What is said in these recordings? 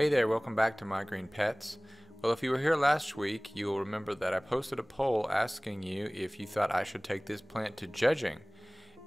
Hey there, welcome back to My Green Pets. Well, if you were here last week, you will remember that I posted a poll asking you if you thought I should take this plant to judging.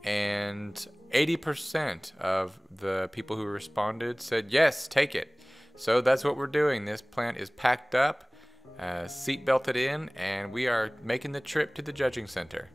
And 80% of the people who responded said, yes, take it. So that's what we're doing. This plant is packed up, uh, seat belted in, and we are making the trip to the judging center.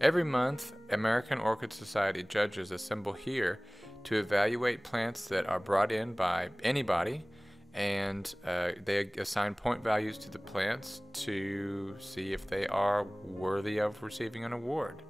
Every month, American Orchid Society judges assemble here to evaluate plants that are brought in by anybody and uh, they assign point values to the plants to see if they are worthy of receiving an award.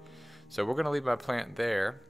So we're going to leave my plant there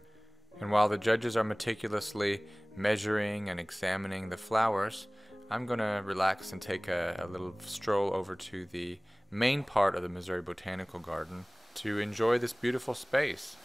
and while the judges are meticulously measuring and examining the flowers, I'm going to relax and take a, a little stroll over to the main part of the Missouri Botanical Garden to enjoy this beautiful space.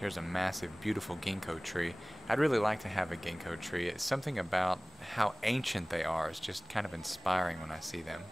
Here's a massive, beautiful ginkgo tree. I'd really like to have a ginkgo tree. It's something about how ancient they are It's just kind of inspiring when I see them.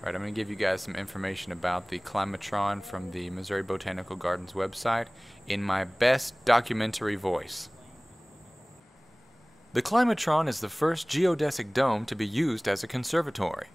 Alright, I'm going to give you guys some information about the Climatron from the Missouri Botanical Gardens website in my best documentary voice. The Climatron is the first geodesic dome to be used as a conservatory.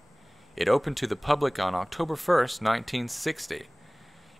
It opened to the public on October 1, 1960.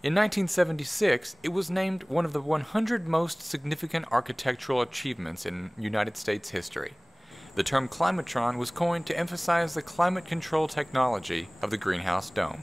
In 1976, it was named one of the 100 most significant architectural achievements in United States history. The term climatron was coined to emphasize the climate control technology of the greenhouse dome.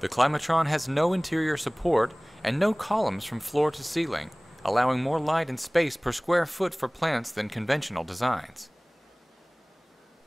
The climatron has no interior support and no columns from floor to ceiling, allowing more light and space per square foot for plants than conventional designs.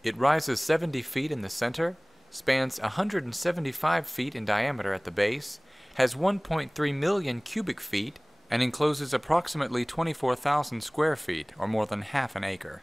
It rises 70 feet in the center spans 175 feet in diameter at the base, has 1.3 million cubic feet, and encloses approximately 24,000 square feet, or more than half an acre.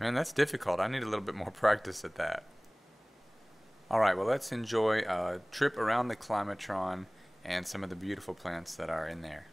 Man, that's difficult. I need a little bit more practice at that. Alright, well let's enjoy a trip around the Climatron and some of the beautiful plants that are in there.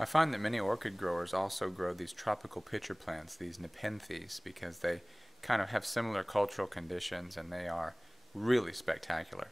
I find that many orchid growers also grow these tropical pitcher plants, these nepenthes, because they kind of have similar cultural conditions and they are really spectacular.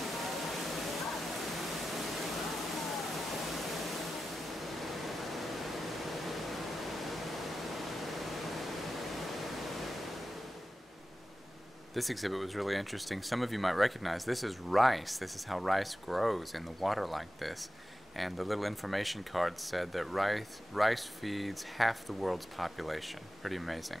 This exhibit was really interesting. Some of you might recognize this is rice. This is how rice grows in the water like this. And the little information card said that rice, rice feeds half the world's population. Pretty amazing.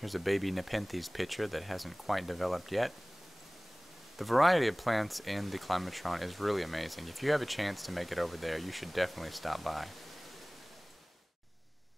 Here's a baby Nepenthes pitcher that hasn't quite developed yet. The variety of plants in the Climatron is really amazing. If you have a chance to make it over there, you should definitely stop by.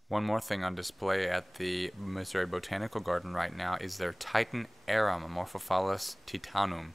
One more thing on display at the Missouri Botanical Garden right now is their Titan arum, Amorphophallus titanum,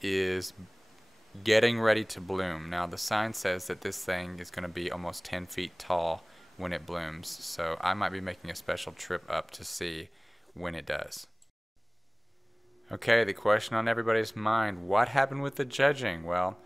is getting ready to bloom. Now the sign says that this thing is going to be almost 10 feet tall when it blooms, so I might be making a special trip up to see when it does. Okay, the question on everybody's mind what happened with the judging? Well,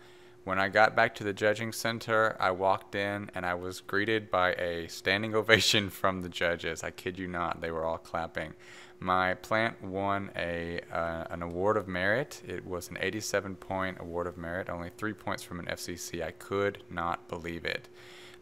when I got back to the judging center, I walked in and I was greeted by a standing ovation from the judges. I kid you not, they were all clapping. My plant won a uh, an award of merit. It was an 87 point award of merit, only three points from an FCC. I could not believe it.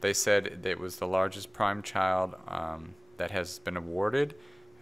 They said it was the largest prime child um, that has been awarded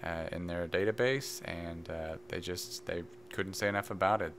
uh, in their database, and uh, they just they couldn't say enough about it.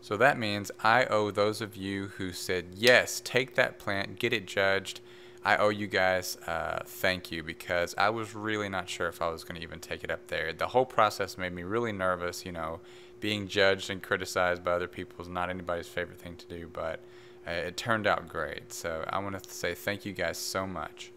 So that means I owe those of you who said yes, take that plant, get it judged. I owe you guys uh, thank you because I was really not sure if I was going to even take it up there. The whole process made me really nervous. You know, being judged and criticized by other people is not anybody's favorite thing to do, but uh, it turned out great. So I want to say thank you guys so much.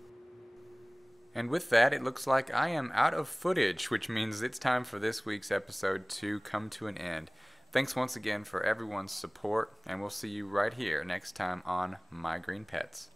And with that, it looks like I am out of footage, which means it's time for this week's episode to come to an end. Thanks once again for everyone's support, and we'll see you right here next time on My Green Pets.